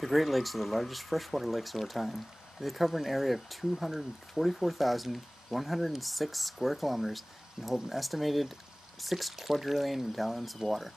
The Great Lakes are the largest freshwater lakes of our time. They cover an area of 244,106 square kilometers and hold an estimated 6 quadrillion gallons of water.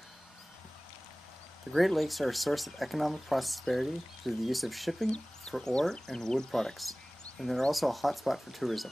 The Great Lakes are a source of economic prosperity through the use of shipping for ore and wood products, and they're also a hotspot for tourism.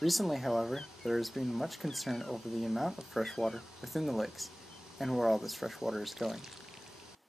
Recently, however, there has been much concern over the amount of fresh water within the lakes and where all this fresh water is going.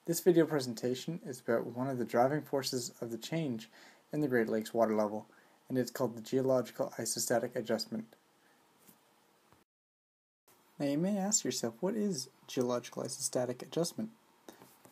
This video presentation is about one of the driving forces of the change in the Great Lakes water level, and it's called the geological isostatic adjustment. Now you may ask yourself, what is geological isostatic adjustment?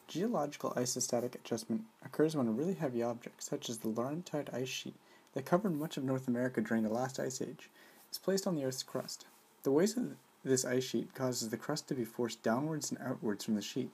Geological isostatic adjustment occurs when a really heavy object, such as the Laurentide ice sheet that covered much of North America during the last ice age, is placed on the Earth's crust. The weight of this ice sheet causes the crust to be forced downwards and outwards from the sheet.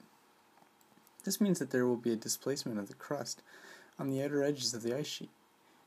This means that there will be a displacement of the crust on the outer edges of the ice sheet.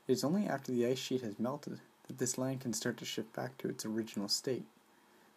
It is only after the ice sheet has melted that this land can start to shift back to its original state.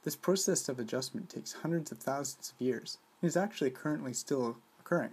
This process of adjustment takes hundreds of thousands of years and is actually currently still occurring.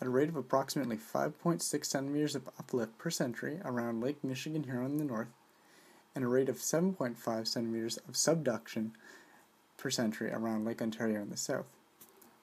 At a rate of approximately 5.6 centimeters of uplift per century around Lake Michigan here in the north, and a rate of 7.5 centimeters of subduction per century around Lake Ontario in the south.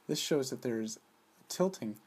This shows that there is a tilting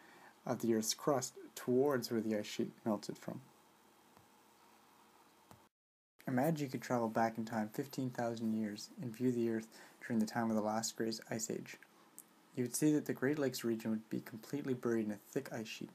of the Earth's crust towards where the ice sheet melted from. Imagine you could travel back in time 15,000 years and view the Earth during the time of the last great ice age. You would see that the Great Lakes region would be completely buried in a thick ice sheet.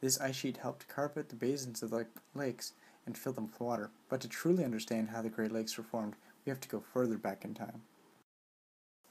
This ice sheet helped carve out the basins of the lakes and fill them with water, but to truly understand how the Great Lakes were formed, we have to go further back in time.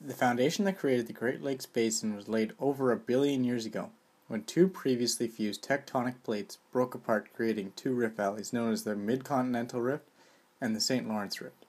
The foundation that created the Great Lakes Basin was laid over a billion years ago, when two previously fused tectonic plates broke apart, creating two rift valleys known as the Mid-Continental Rift and the St. Lawrence Rift.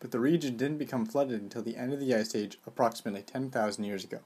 But the region didn't become flooded until the end of the Ice Age, approximately 10,000 years ago.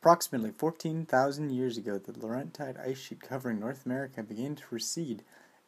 Approximately 14,000 years ago, the Laurentide ice sheet covering North America began to recede,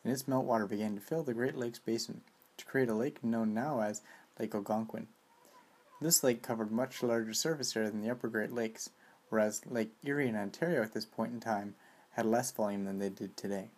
and its meltwater began to fill the Great Lakes Basin to create a lake known now as Lake Algonquin. This lake covered much larger surface area than the upper Great Lakes, whereas Lake Erie and Ontario at this point in time had less volume than they did today.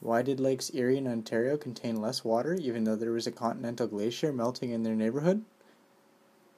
Why did Lakes Erie and Ontario contain less water even though there was a continental glacier melting in their neighborhood?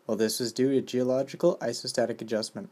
Well, this was due to geological isostatic adjustment.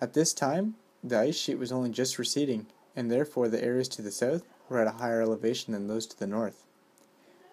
At this time, the ice sheet was only just receding, and therefore the areas to the south were at a higher elevation than those to the north.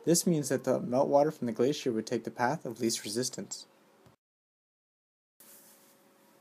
This means that the meltwater from the glacier would take the path of least resistance.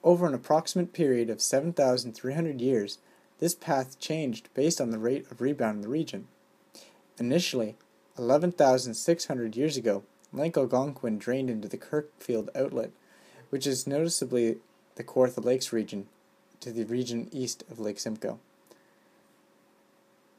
Over an approximate period of 7,300 years, this path changed based on the rate of rebound in the region. Initially, 11,600 years ago, Lake Algonquin drained into the Kirkfield outlet, which is noticeably the Kawartha Lakes region, to the region east of Lake Simcoe.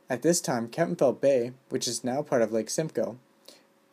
At this time, Kempenfelt Bay, which is now part of Lake Simcoe,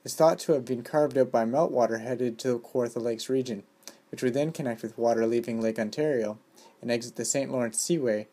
is thought to have been carved out by meltwater headed to the Lakes region, which would then connect with water leaving Lake Ontario and exit the St. Lawrence Seaway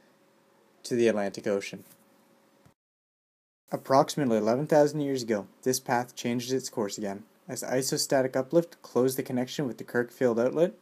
to the Atlantic Ocean. Approximately 11,000 years ago, this path changed its course again, as isostatic uplift closed the connection with the Kirkfield outlet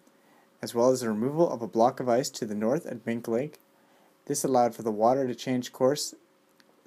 as well as the removal of a block of ice to the north at Mink Lake. This allowed for the water to change course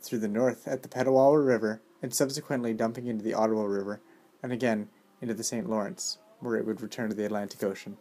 through the north at the Petawawa River and subsequently dumping into the Ottawa River and again into the St. Lawrence, where it would return to the Atlantic Ocean.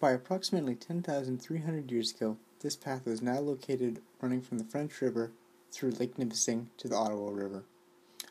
By approximately 10,300 years ago, this path was now located running from the French River through Lake Nipissing to the Ottawa River.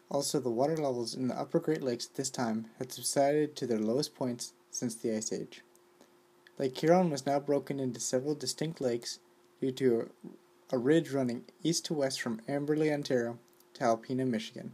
Also, the water levels in the upper Great Lakes at this time had subsided to their lowest points since the Ice Age. Lake Huron was now broken into several distinct lakes due to a, ridge running east to west from Amberley, Ontario to Alpena, Michigan.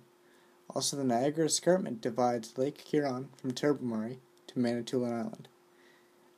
Also, the Niagara Escarpment divides Lake Huron from Tobermory to Manitoulin Island.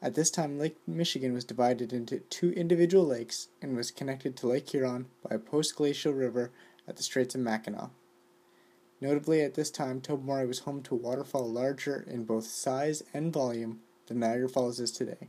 At this time, Lake Michigan was divided into two individual lakes and was connected to Lake Huron by a post-glacial river at the Straits of Mackinac. Notably, at this time, Tobermory was home to a waterfall larger in both size and volume than Niagara Falls is today.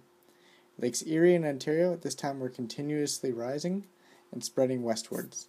Lakes Erie and Ontario at this time were continuously rising and spreading westwards.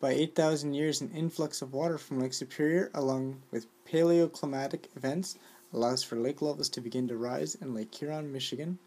By 8,000 years, an influx of water from Lake Superior, along with paleoclimatic events, allows for lake levels to begin to rise in Lake Huron, Michigan,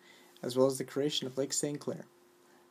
as well as the creation of Lake St. Clair.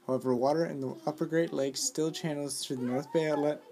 However, water in the upper Great Lakes still channels through the North Bay outlet.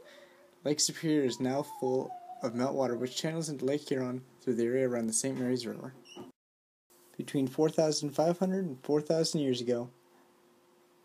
Lake Superior is now full of meltwater which channels into Lake Huron through the area around the St. Mary's River. Between 4,500 and 4,000 years ago,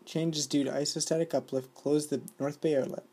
changes due to isostatic uplift close the North Bay outlet.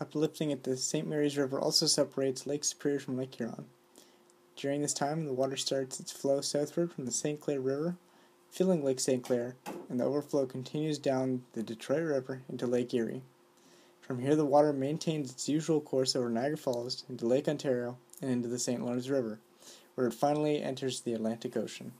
Uplifting at the St. Mary's River also separates Lake Superior from Lake Huron. During this time, the water starts its flow southward from the St. Clair River, filling Lake St. Clair, and the overflow continues down the Detroit River into Lake Erie. From here, the water maintains its usual course over Niagara Falls into Lake Ontario and into the St. Lawrence River, where it finally enters the Atlantic Ocean.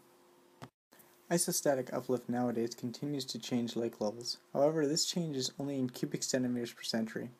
Isostatic uplift nowadays continues to change lake levels. However, this change is only in cubic centimeters per century.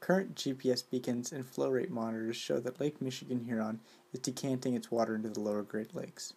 Current GPS beacons and flow rate monitors show that Lake Michigan Huron is decanting its water into the lower Great Lakes.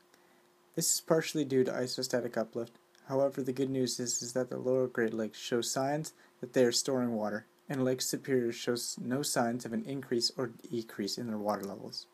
This is partially due to isostatic uplift. However, the good news is, is that the lower Great Lakes show signs that they are storing water, and Lake Superior shows no signs of an increase or decrease in their water levels.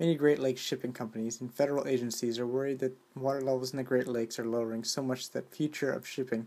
Many Great Lakes shipping companies and federal agencies are worried that water levels in the Great Lakes are lowering so much that future of shipping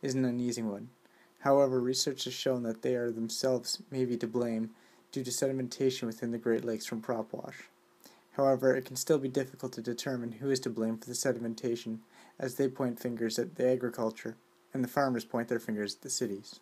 is an uneasy one. However, research has shown that they are themselves may be to blame due to sedimentation within the Great Lakes from prop wash. However, it can still be difficult to determine who is to blame for the sedimentation, as they point fingers at the agriculture, and the farmers point their fingers at the cities.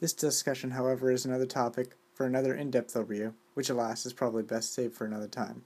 This discussion, however, is another topic for another in depth overview, which, alas, is probably best saved for another time.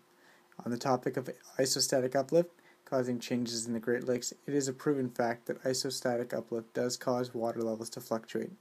On the topic of isostatic uplift causing changes in the Great Lakes, it is a proven fact that isostatic uplift does cause water levels to fluctuate.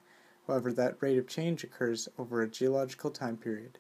However, that rate of change occurs over a geological time period,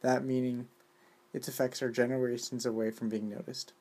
that meaning its effects are generations away from being noticed.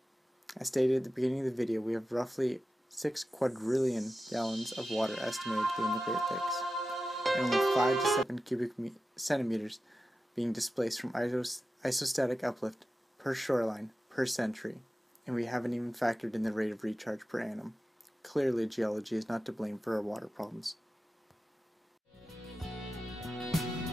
As stated at the beginning of the video, we have roughly 6 quadrillion gallons of water estimated to be in the Great Lakes, 5 to 7 cubic centimeters being displaced from isos isostatic uplift per shoreline per century, and we haven't even factored in the rate of recharge per annum. Clearly, geology is not to blame for our water problems.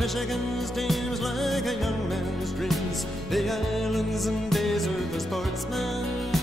Oh, Michigan steams like a young man's dreams, the islands and days for sportsmen. Farther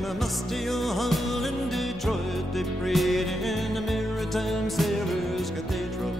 In a musty old hull in Detroit, they prayed in the Maritime Sailors Cathedral.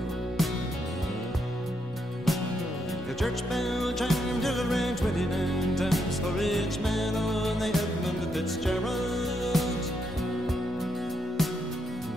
The church bell chimed till it rang 29 times for each man on the Edmund Fitzgerald.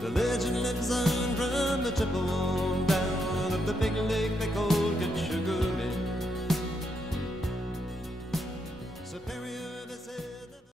The legend lives on from the Chippewa down of the big lake they call